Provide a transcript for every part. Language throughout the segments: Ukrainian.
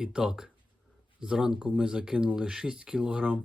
І так, зранку ми закинули 6 кг,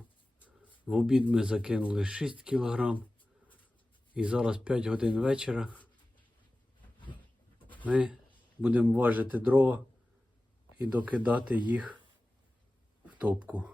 в обід ми закинули 6 кг. І зараз 5 годин вечора. Ми будемо важити дрова і докидати їх в топку.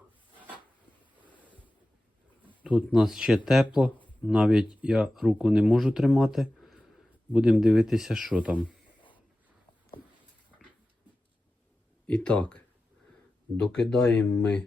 Тут у нас ще тепло, навіть я руку не можу тримати. Будемо дивитися, що там. І так, докидаємо ми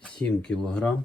7 кг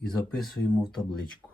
і записуємо в табличку.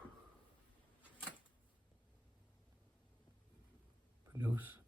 Плюс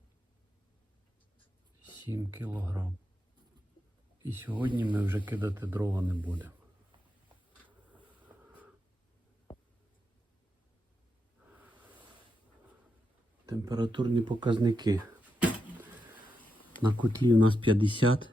7 кг. І сьогодні ми вже кидати дрова не будемо. Температурні показники. На котлі у нас 50.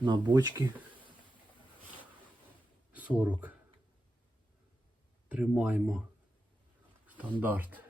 На бочці 40. Тримаємо стандарт.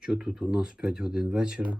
Що тут у нас 5 годин вечора?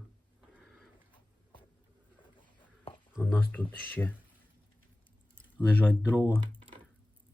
У нас тут ще лежать дрова,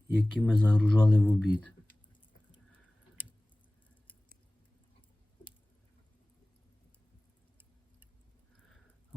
які ми загружали в обід.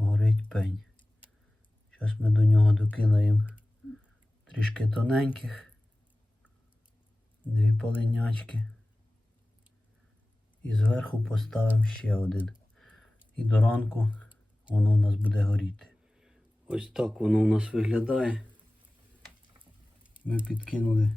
Горить пень. Зараз ми до нього докидаємо трішки тоненьких, дві полинячки. І зверху поставимо ще один. І до ранку воно у нас буде горіти. Ось так воно у нас виглядає. Ми підкинули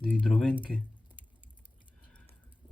дві дровинки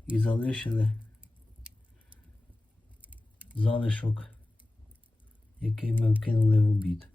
і залишили залишок, який ми вкинули в обід.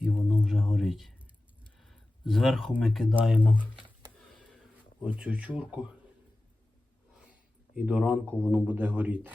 І воно вже горить. Зверху ми кидаємо оцю чурку і до ранку воно буде горіти.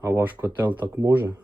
А ваш котел так може?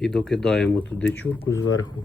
І докидаємо туди чурку зверху.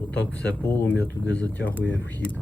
Отак все полум'я туди затягує вхід.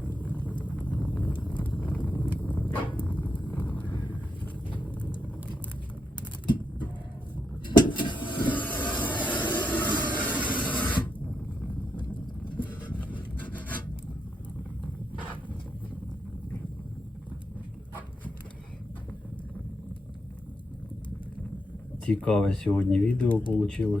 Цікаве сьогодні відео вийшло.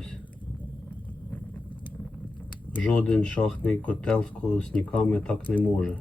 Жоден шахтний котел з колосніками так не може.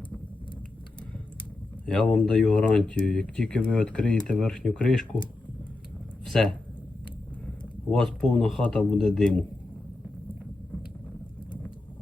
Я вам даю гарантію, як тільки ви відкриєте верхню кришку, все. У вас повна хата буде диму.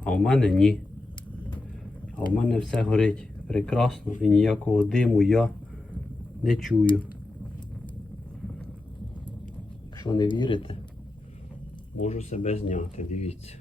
А в мене ні. А в мене все горить прекрасно і ніякого диму я не чую. Якщо не вірите, можу себе зняти, дивіться.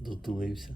Дотулився.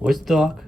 Ось так.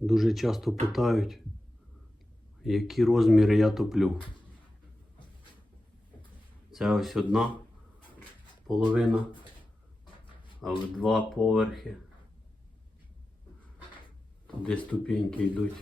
Дуже часто питають, які розміри я топлю. Це ось одна половина, а в два поверхи. Туди ступеньки йдуть.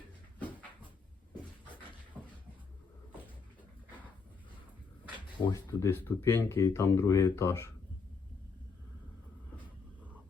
Ось туди ступеньки і там другий етаж.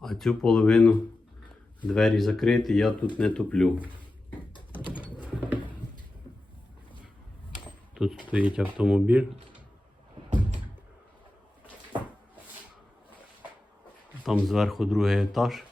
А цю половину двері закриті, я тут не туплю. Тут стоїть автомобіль. Там зверху другий етаж.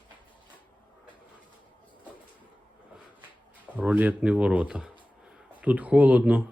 Ролетні ворота. Тут холодно,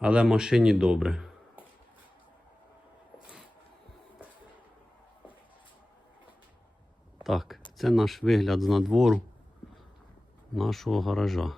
але машині добре. Так, це наш вигляд з надвору нашого гаража.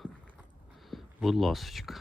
Будь ласочка.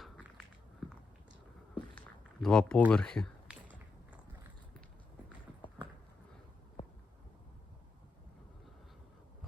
Два поверхи.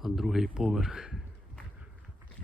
А другий поверх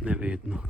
не видно.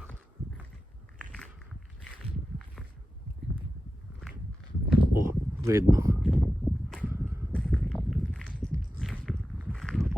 О, видно.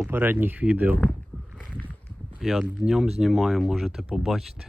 Попередніх відео я днем знімаю, можете побачити.